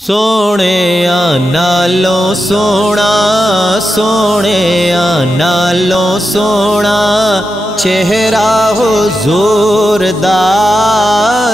ਸੋਹਣਿਆ ਨਾਲੋਂ ਸੋਹਣਾ ਸੋਹਣਿਆ ਨਾਲੋਂ ਸੋਹਣਾ ਚਿਹਰਾ ਹੁਜ਼ੂਰ ਦਾ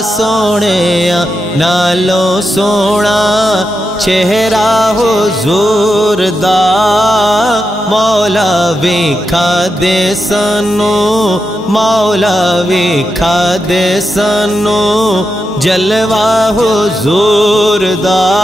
ਸੋਹਣਿਆ ਨਾਲੋਂ ਸੋਹਣਾ ਚਿਹਰਾ ਹਜ਼ੂਰ ਦਾ। ਮੌਲਾ ਵੇਖਾ ਦੇ ਸਾਨੂੰ ਮੌਲਾ ਵੇਖਾ ਦੇ ਸਾਨੂੰ ਜਲਵਾ ਹਜ਼ੂਰ ਦਾ।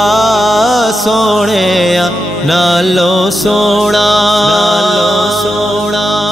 ਸੋਹਣਿਆ ਨਾਲੋਂ ਸੋਹਣਾ ਨਾਲੋਂ ਸੋਹਣਾ।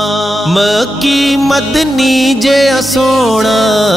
ਮੱਕੀ ਮਦਨੀ ਜੇ ਸੋਹਣਾ।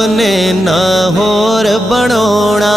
रब ने ना होर बनोना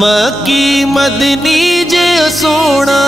मकी मदनी जे सोना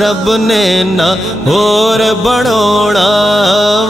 रब ने ना होर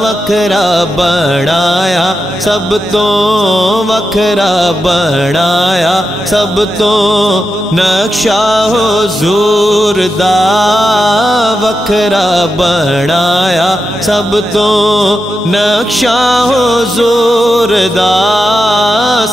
ਵੱਖਰਾ ਬਣਾਇਆ, ਸਭ ਤੋਂ ਵੱਖਰਾ ਬਣਾਇਆ, ਸਭ ਤੋਂ ਨਕਸ਼ਾ ਹਜ਼ੂਰ ਦਾ ਵੱਖਰਾ ਬਣਾਇਆ, ਸਭ ਤੋਂ ਨਕਸ਼ਾ ਹਜ਼ੂਰ ਦਾ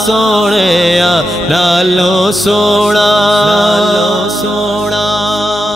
ਸੋਹਣਿਆ ਨਾਲੋਂ ਸੋਹਣਾ ਨਾਲੋਂ ਸੋਹਣਾ।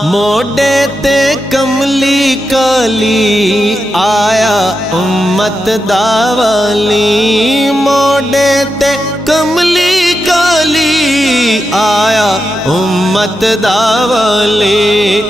ਮੋਢੇ ਤੇ ਕਮਲੀ ਕਾਲੀ ਆ उम्मत दावली मोडे ते कमली काली आया उम्मत दावली।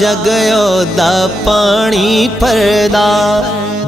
जगयो दा पानी परदा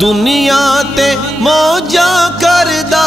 दुनिया ते मौजा करदा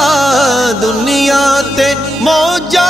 दुनिया ते मौजा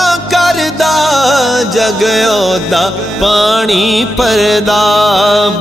करदा जगयो दा पानी परदा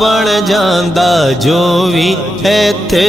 बन जांदा, जो भी इथे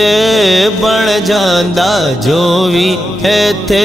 बन जांदा, जो भी इथे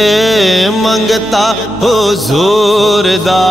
मंगता हो जोरदा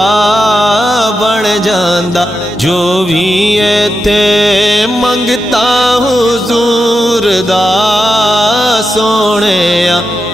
बन जांदा, जो भी इथे मंगता हो जोरदा सोने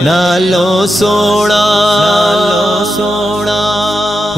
नालो सोना नालो सोना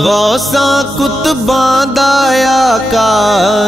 गौसा कुतबा दाया का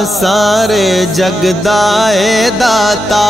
सारे जगदाए दाता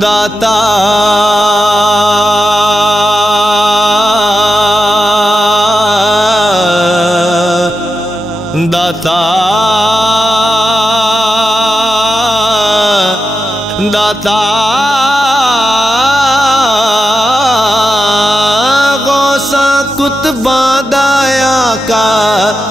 दाता। दाता। दाता।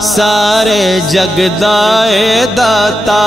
सारे जगदाए दाता,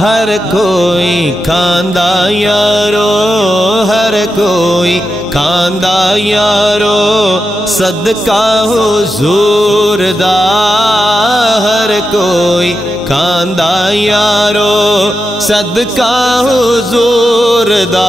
हर कोई खांदा यारो, हर कोई खांदा यारो, सदका हो जोरदा हर कोई खांदा यारो, सदका हो जोरदा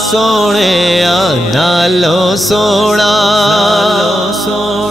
सोने नालो सोना नालो सोना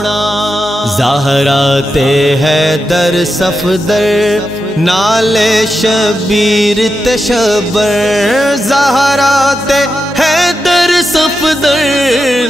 जहरा ते है दर सफदर, नाले शबीर तशबर। जहरा ते है दर सफदर,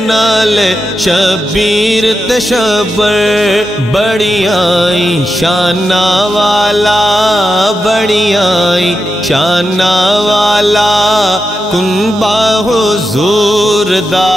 नाले शबीर तशबर। बड़ियाई शाना वाला बड़ियाई शाना वाला कुंबा हो जोरदा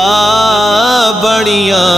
बड़ियाई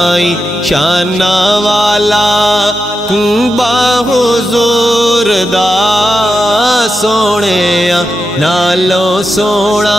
ਨਿਸ਼ਾਨਾ ਵਾਲਾ ਤੂੰ ਬਾਹਜ਼ੂਰ ਦਾ ਸੋਹਣਿਆ ਨਾਲੋਂ ਸੋਹਣਾ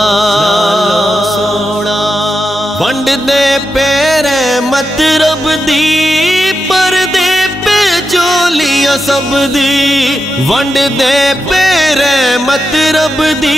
ਵੰਡਦੇ ਪੇਰੇ ਮਤਰਬ ਦੀ ਪਰਦੇ ਪੇ ਝੋਲੀਆਂ ਸਭ ਦੀ ਵੰਡਦੇ ਪੇ दी रब दे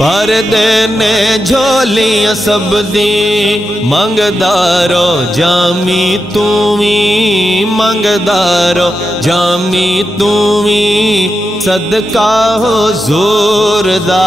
पेरे देने झोलियाँ सब दी। मंगदारो जामी तूमी मंगदारो जामी तूमी सदका हो जोरदा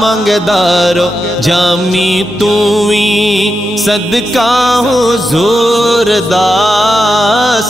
मंगदारो जामी तूवी, सदका हो जोरदा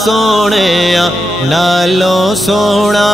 सोने नालों सोना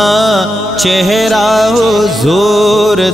चेहरा हो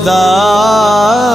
दा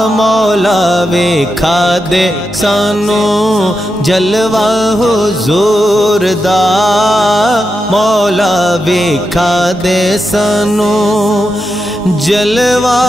ਮੌਲਾ ਵੇਖਾ ਦੇ ਸਾਨੂੰ ਜਲਵਾ ਹਜ਼ੂਰ ਦਾ। ਮੌਲਾ ਵੇਖਾ ਦੇ ਸਾਨੂੰ ਜਲਵਾ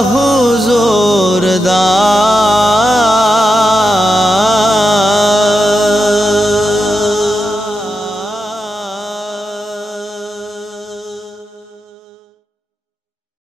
ਹਜ਼ੂਰ ਦਾ।